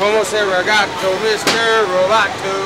Como se regato, Mr. Roboto.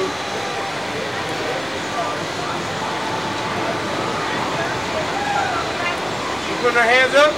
You putting her hands up?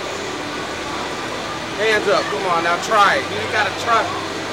Hands up. Come on, now try it. You gotta try.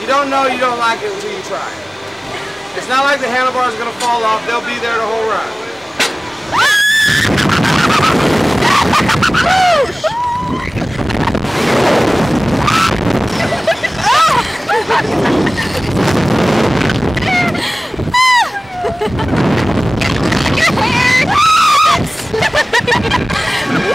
You don't know you don't like it until you try it. It's not like the handlebars are gonna fall off. They'll be there the whole ride.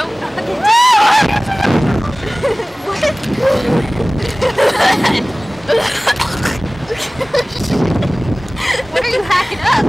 Don't knock what are you hacking up?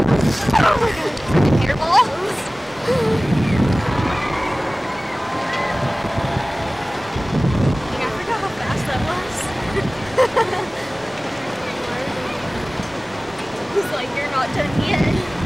Was. He's like, you're not done yet.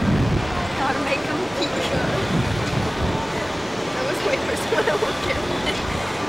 Was way worse than what I worked it.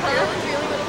That was really what it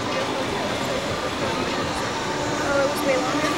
Oh, it was way longer.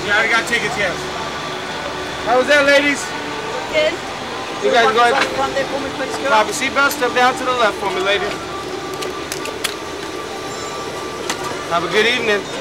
You already got tickets, yes. How was that, ladies? Good. You guys go ahead. Pop your seatbelt. Step down to the left for me, ladies. Have a good evening.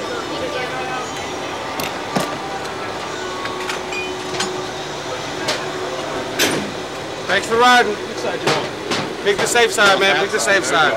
Thanks for riding. Pick the safe side, man. Pick the safe side.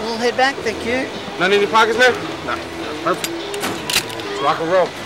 We'll head back, thank you. None in your pockets, man? No. Perfect. Let's rock and roll.